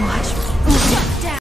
watch